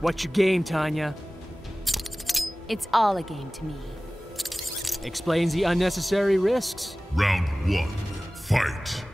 What's your game, Tanya? It's all a game to me. Explains the unnecessary risks. Round one, fight.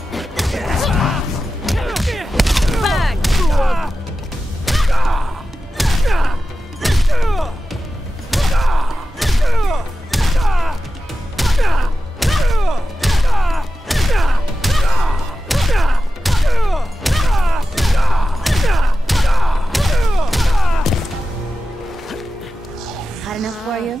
Hot enough for you?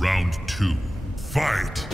Round two, fight.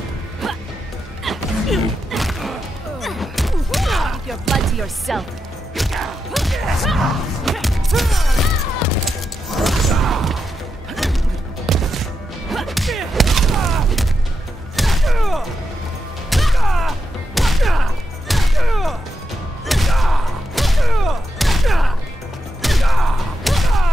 Keep your blood to yourself.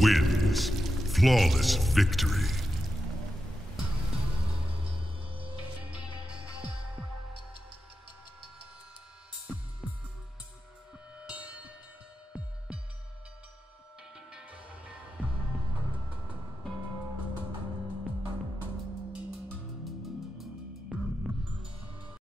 wins flawless victory.